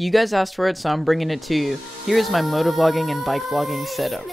You guys asked for it, so I'm bringing it to you. Here is my motovlogging and bike vlogging setup.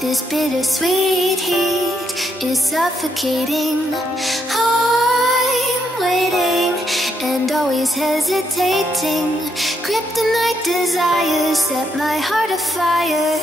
This bittersweet heat is suffocating. I'm waiting and always hesitating. Kryptonite desires set my heart afire.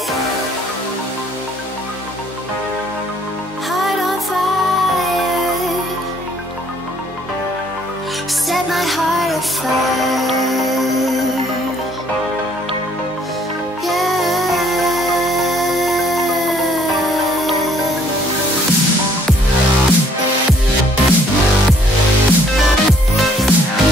Set my heart afire.